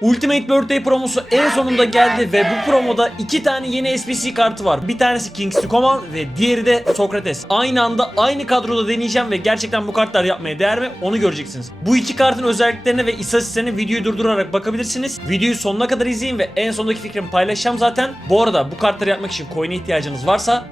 Ultimate Birthday promosu en sonunda geldi ve bu promoda iki tane yeni SBC kartı var. Bir tanesi Kingsley Coman ve diğeri de Sokrates. Aynı anda aynı kadroda deneyeceğim ve gerçekten bu kartlar yapmaya değer mi onu göreceksiniz. Bu iki kartın özelliklerine ve istatistiklerine videoyu durdurarak bakabilirsiniz. Videoyu sonuna kadar izleyin ve en sondaki fikrimi paylaşacağım zaten. Bu arada bu kartları yapmak için coin'e ihtiyacınız varsa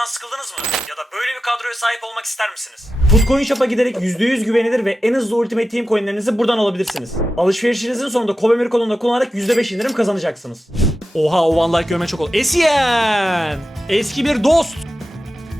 oynamaktan sıkıldınız mı? Ya da böyle bir kadroya sahip olmak ister misiniz? Footcoin Shop'a giderek %100 güvenilir ve en hızlı Ultimate Team coinlerinizi buradan alabilirsiniz. Alışverişinizin sonunda Kobemir kodunu kullanarak %5 indirim kazanacaksınız. Oha o one like görme çok oldu. Esien! Eski bir dost!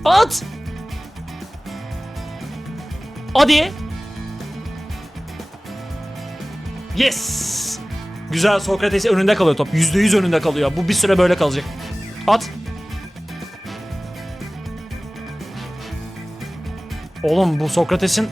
At! Hadi! Yes! Güzel Sokrates önünde kalıyor top. %100 önünde kalıyor. Bu bir süre böyle kalacak. At. Oğlum bu Sokrates'in...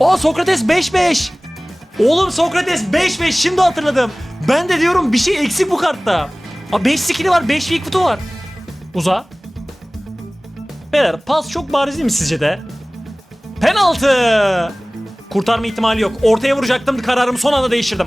Aa Sokrates 5-5! Oğlum Sokrates 5-5 şimdi hatırladım. Ben de diyorum bir şey eksik bu kartta. Aa 5 skill'i var 5 weak foot'u var. Uza. Beyler pas çok bariz değil mi sizce de? Penaltı! Kurtarma ihtimali yok. Ortaya vuracaktım kararımı son anda değiştirdim.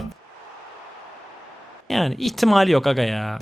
Yani ihtimali yok aga ya.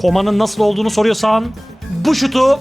Komanın nasıl olduğunu soruyorsan bu şutu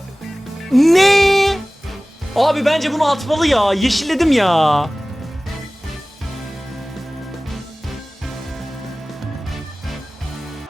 ne? Abi bence bunu atmalı ya. Yeşilledim ya.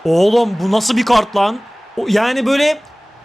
Oğlum bu nasıl bir kart lan? Yani böyle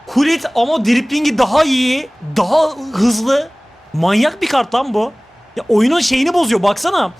kulit ama driplingi daha iyi, daha hızlı. Manyak bir kart lan bu. Ya oyunun şeyini bozuyor baksana.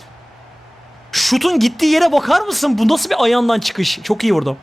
Şutun gittiği yere bakar mısın? Bu nasıl bir ayağından çıkış? Çok iyi vurdum.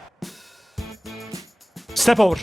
Step over.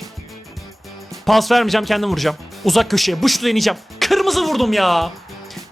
Pas vermeyeceğim kendim vuracağım. Uzak köşeye bu deneyeceğim. Kırmızı vurdum ya.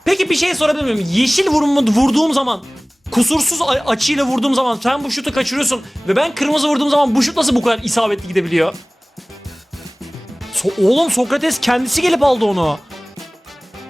Peki bir şey sorabilir miyim? Yeşil vurumu vurduğum zaman kusursuz açıyla vurduğum zaman sen bu şutu kaçırıyorsun ve ben kırmızı vurduğum zaman bu şut nasıl bu kadar isabetli gidebiliyor? So- Oğlum Sokrates kendisi gelip aldı onu.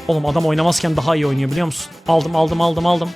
Oğlum adam oynamazken daha iyi oynuyor biliyor musun? Aldım aldım aldım aldım.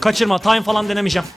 Kaçırma time falan denemeyeceğim.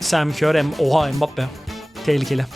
Sam Kerr, oha Mbappe. Tehlikeli.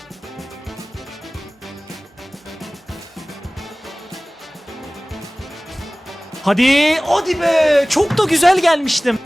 Hadi, hadi be. Çok da güzel gelmiştim.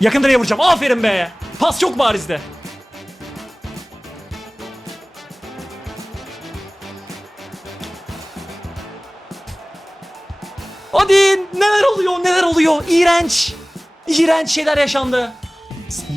Yakın direğe vuracağım. Aferin be. Pas çok barizdi. Hadi neler oluyor neler oluyor İğrenç İğrenç şeyler yaşandı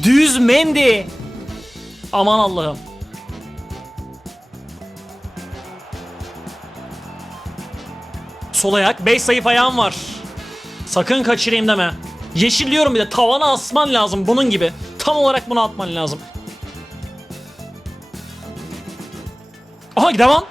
Düz Mendy Aman Allah'ım Sol ayak 5 zayıf ayağım var Sakın kaçırayım deme Yeşilliyorum bir de tavana asman lazım bunun gibi Tam olarak bunu atman lazım Aha devam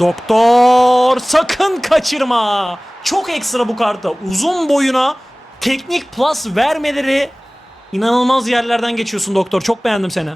Doktor sakın kaçırma. Çok ekstra bu kartta. Uzun boyuna teknik plus vermeleri inanılmaz yerlerden geçiyorsun doktor. Çok beğendim seni.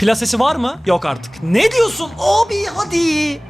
Plasesi var mı? Yok artık. Ne diyorsun? Abi hadi.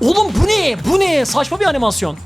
Oğlum bu ne? Bu ne? Saçma bir animasyon.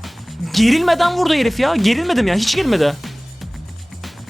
Gerilmeden vurdu herif ya. Gerilmedim ya. Hiç gerilmedi.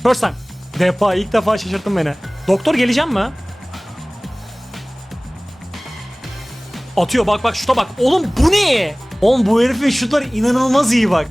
First time. Defa ilk defa şaşırttın beni. Doktor geleceğim mi? Atıyor bak bak şuta bak. Oğlum bu ne? Oğlum bu herifin şutları inanılmaz iyi bak.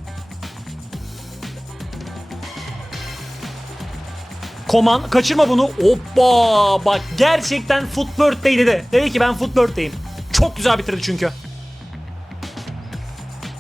Koman kaçırma bunu. Hoppa bak gerçekten Footbird dedi. Dedi ki ben Footbird'deyim. Çok güzel bitirdi çünkü.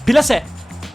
Plase.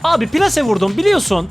Abi plase vurdum biliyorsun.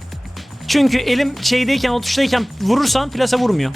Çünkü elim şeydeyken o tuştayken vurursan plase vurmuyor.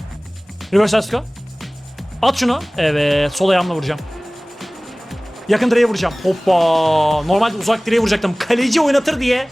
Reverse Asco. At şunu. Evet sol ayağımla vuracağım. Yakın direğe vuracağım. Hoppa. Normalde uzak direğe vuracaktım. Kaleci oynatır diye.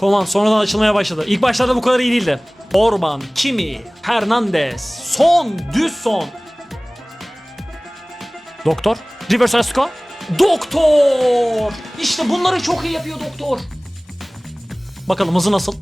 Koman sonradan açılmaya başladı. İlk başlarda bu kadar iyi değildi. Orban, Kimi, Hernandez. Son, düz son. Doktor. Reverse Asco. Doktor. İşte bunları çok iyi yapıyor doktor. Bakalım hızı nasıl?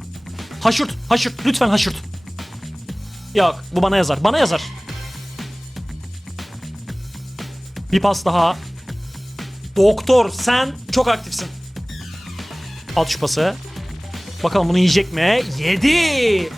Haşırt, haşırt. Lütfen haşırt. Yok, bu bana yazar. Bana yazar. Bir pas daha. Doktor, sen çok aktifsin. At şu pası. Bakalım bunu yiyecek mi? Yedi.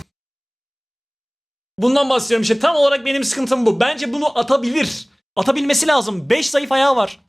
Bundan bahsediyorum işte. Tam olarak benim sıkıntım bu. Bence bunu atabilir. Atabilmesi lazım. 5 zayıf ayağı var.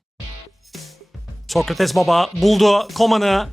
Sokrates baba buldu Koman'ı.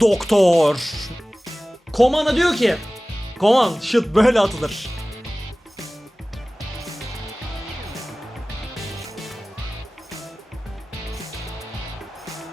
Doktor. Koman'a diyor ki Koman şut böyle atılır.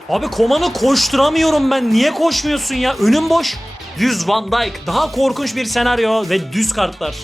Abi Koman'ı koşturamıyorum ben. Niye koşmuyorsun ya? Önüm boş. Düz Van Dijk. Daha korkunç bir senaryo ve düz kartlar.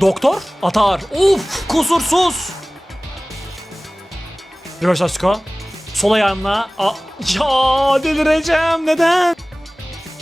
Doktor atar. Uf kusursuz. Reverse Asuka. Sol ayağımla. A ya delireceğim. Neden?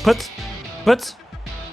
Pıt. Pıt.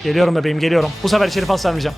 Geliyorum bebeğim geliyorum. Bu sefer içeri pas vermeyeceğim.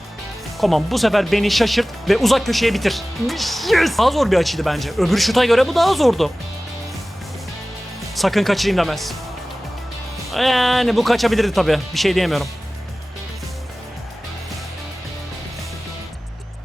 Koman bu sefer beni şaşırt ve uzak köşeye bitir. Yes. Daha zor bir açıydı bence. Öbür şuta göre bu daha zordu. Sakın kaçırayım demez. Yani bu kaçabilirdi tabii. Bir şey diyemiyorum.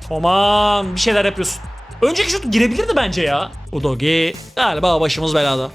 Koman bir şeyler yapıyorsun. Önceki şut girebilirdi bence ya. Udogi galiba başımız belada.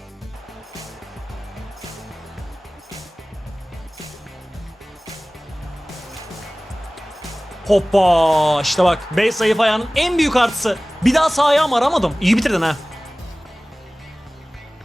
Hoppa işte bak 5 zayıf ayağının en büyük artısı. Bir daha sağ ayağımı aramadım. İyi bitirdin ha.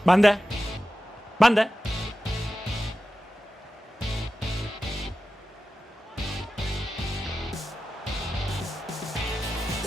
Ben de. Ben de.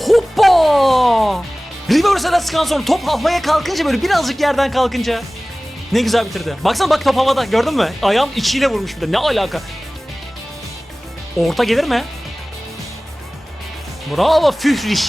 Hoppa! Reverse'e sıkan sonra top havaya kalkınca böyle birazcık yerden kalkınca. Ne güzel bitirdi. Baksana bak top havada gördün mü? Ayağım içiyle vurmuş bir de ne alaka? Orta gelir mi? Bravo Führich.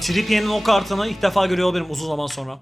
Trippier'in o kartını ilk defa görüyor olabilirim uzun zaman sonra.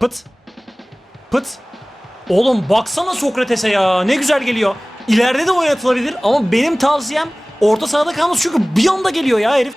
Pıt. Pıt. Oğlum baksana Sokrates'e ya. Ne güzel geliyor. İleride de oynatılabilir ama benim tavsiyem orta sahada kalması çünkü bir anda geliyor ya herif.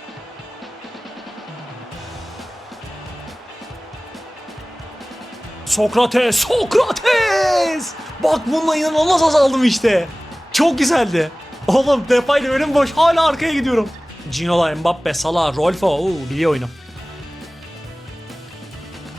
Sokrates, Sokrates! Bak bununla inanılmaz azaldım işte. Çok güzeldi. Oğlum Depay'la önüm boş. Hala arkaya gidiyorum. Ginola, Mbappe, Salah, Rolfo. Oo, biliyor oyunu.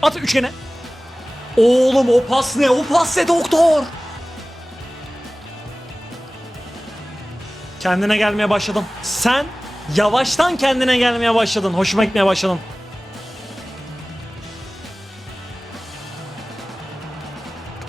At üçgene. Oğlum o pas ne? O pas ne doktor? Kendine gelmeye başladın. Sen yavaştan kendine gelmeye başladın. Hoşuma gitmeye başladın.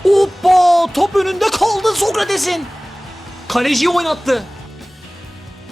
Hoppa! Top önünde kaldı Sokrates'in. Kaleciyi oynattı.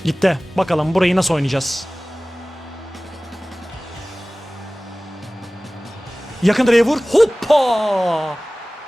Gitti. Bakalım burayı nasıl oynayacağız? Yakın direğe vur. Hoppa!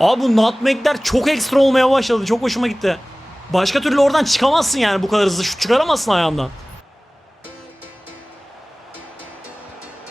Abi bu nutmegler çok ekstra olmaya başladı. Çok hoşuma gitti. Başka türlü oradan çıkamazsın yani bu kadar hızlı şut çıkaramazsın ayağından.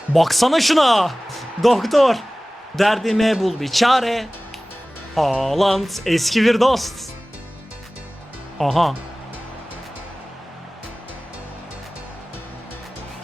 Baksana şuna. Doktor. Derdime bul bir çare. Haaland eski bir dost. Aha.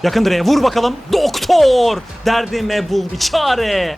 Yakın direğe vur bakalım. Doktor! Derdime bul bir çare.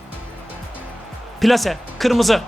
Plase. Kırmızı.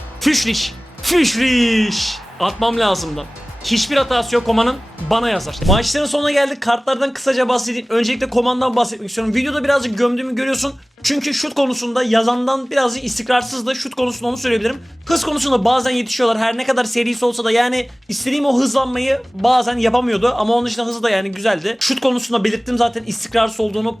Füşriş. Füşriş. Atmam lazımdı. Hiçbir hatası yok Koma'nın bana yazar. Maçların sonuna geldik. Kartlardan kısaca bahsedeyim. Öncelikle Koman'dan bahsetmek istiyorum. Videoda birazcık gömdüğümü görüyorsun. Çünkü şut konusunda yazandan birazcık istikrarsızdı. Şut konusunda onu söyleyebilirim. Hız konusunda bazen yetişiyorlar. Her ne kadar serisi olsa da yani istediğim o hızlanmayı bazen yapamıyordu. Ama onun dışında hızı da yani güzeldi. Şut konusunda belirttim zaten istikrarsız olduğunu.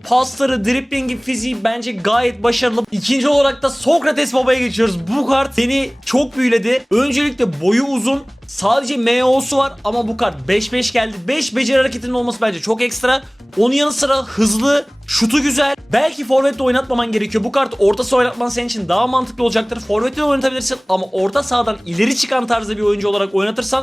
Pasları, driblingi, fiziği bence gayet başarılı. İkinci olarak da Sokrates Baba'ya geçiyoruz. Bu kart beni çok büyüledi. Öncelikle boyu uzun. Sadece MO'su var ama bu kart 5-5 geldi. 5 beceri hareketinin olması bence çok ekstra. Onun yanı sıra hızlı, şutu güzel. Belki forvetle oynatmaman gerekiyor. Bu kart orta saha oynatman senin için daha mantıklı olacaktır. Forvetle oynatabilirsin ama orta sahadan ileri çıkan tarzda bir oyuncu olarak oynatırsan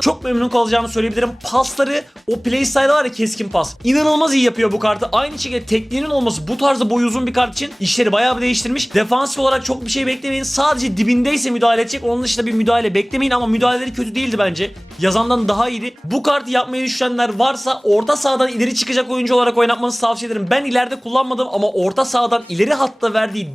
çok memnun kalacağını söyleyebilirim. Pasları, o playstyle var ya keskin pas. İnanılmaz iyi yapıyor bu kartı. Aynı şekilde tekniğinin olması bu tarzda boyu uzun bir kart için işleri bayağı bir değiştirmiş. Defansif olarak çok bir şey beklemeyin. Sadece dibindeyse müdahale edecek. Onun dışında bir müdahale beklemeyin ama müdahaleleri kötü değildi bence. Yazandan daha iyiydi. Bu kartı yapmayı düşünenler varsa orta sahadan ileri çıkacak oyuncu olarak oynatmanızı tavsiye ederim. Ben ileride kullanacağım kullanmadım ama orta sahadan ileri hatta verdiği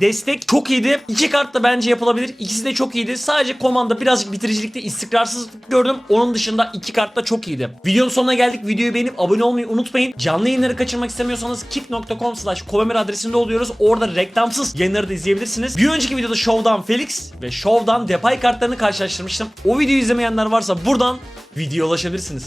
destek çok iyiydi. İki kart da bence yapılabilir. İkisi de çok iyiydi. Sadece komanda birazcık bitiricilikte istikrarsızlık gördüm. Onun dışında iki kart da çok iyiydi. Videonun sonuna geldik. Videoyu beğenip abone olmayı unutmayın. Canlı yayınları kaçırmak istemiyorsanız kick.com slash adresinde oluyoruz. Orada reklamsız yayınları da izleyebilirsiniz. Bir önceki videoda Show'dan Felix ve Show'dan Depay kartlarını karşılaştırmıştım. O videoyu izlemeyenler varsa buradan videoya ulaşabilirsiniz.